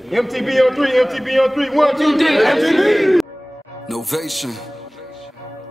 MTB on three, MTB on three, one, two, three, MTB. Novation.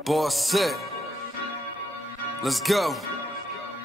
Boss set. Let's go.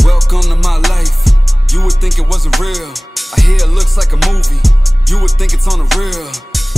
Welcome to my life. You would think it wasn't real. I hear it looks like a movie. You would think it's on the real.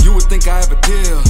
You would think I have a deal.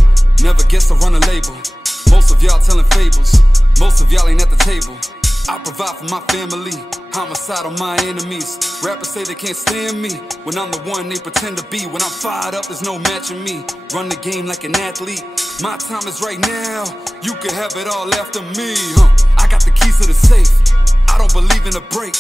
Never guess I run a label. Most of y'all telling fables. Most of y'all ain't at the table. I provide for my family. Homicide on my enemies. Rappers say they can't stand me. When I'm the one they pretend to be. When I'm fired up, there's no matching me. Run the game like an athlete. My time is right now. You can have it all after me. Huh? I got the keys to the safe. I don't believe in a break.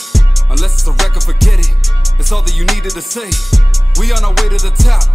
Unless it's a record, forget it. It's all that you needed to say. We on our way to the top.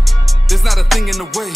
There's not a thing in the way.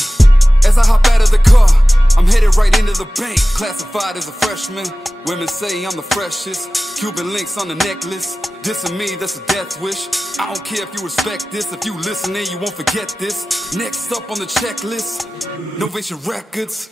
As I hop out of the car, I'm headed right into the bank. Classified as a freshman. Women say I'm the freshest. Cuban links on the necklace. This Dissing me, that's a death wish. I don't care if you respect this. If you listening, you won't forget this. Next up on the checklist, Novation Records.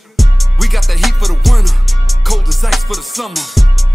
We got the heat for the winter. Cold as ice for the summer.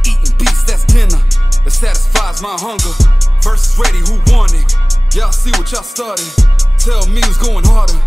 Eating beats, that's dinner. That satisfies my hunger. Versus ready, who won it? Y'all see what y'all started. Tell me who's going harder.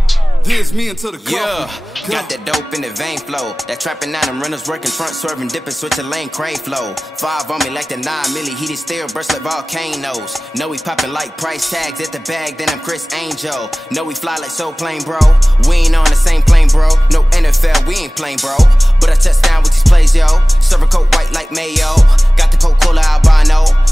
Here's me into the Yeah, got that dope in the vein flow. That trapping out them runners working front, swerving, dipping, switching lane, crane flow. Five on me like the nine milli, heated steel, burst like volcanoes. Know we popping like price tags at the bag, then I'm Criss Angel. Know we fly like so plain, bro. We ain't on the same plane, bro. No NFL, we ain't playing, bro. But I touch down with these plays, yo. Server coat white like mayo. Got the Coca-Cola albino.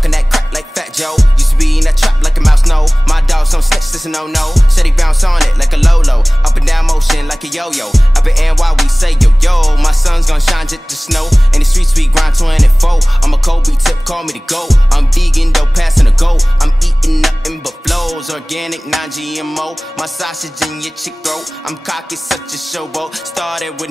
Tucking that crack like Fat Joe. Used to be in that trap like a mouse, no. My dogs don't snitch, a no oh, no. Said he bounce on it like a Lolo. Up and down motion like a yo yo. Up in NY, we say yo yo. My son's gonna shine just the snow. In the streets, we grind 24. I'm a Kobe tip, call me the go. I'm vegan, though, passing the go. I'm eating nothing but flows. Organic, non GMO. My sausage in your chick throat. I'm cocky, such a showboat. Started with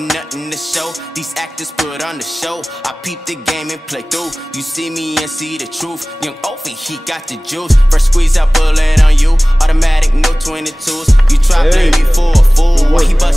nothing to show. These actors put on the show. I peep the game and play through. You see me and see the truth. Young Opie, he got the juice. First squeeze out bullet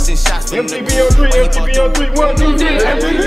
a fool. Why he busting shots MTB on three, Why he bought MTB on three, one, two, three, MTB.